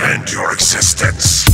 I end your existence.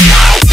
For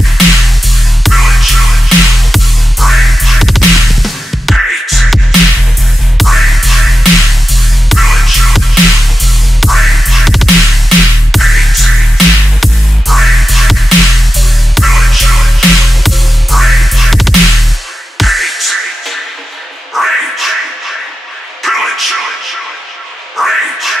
Rage!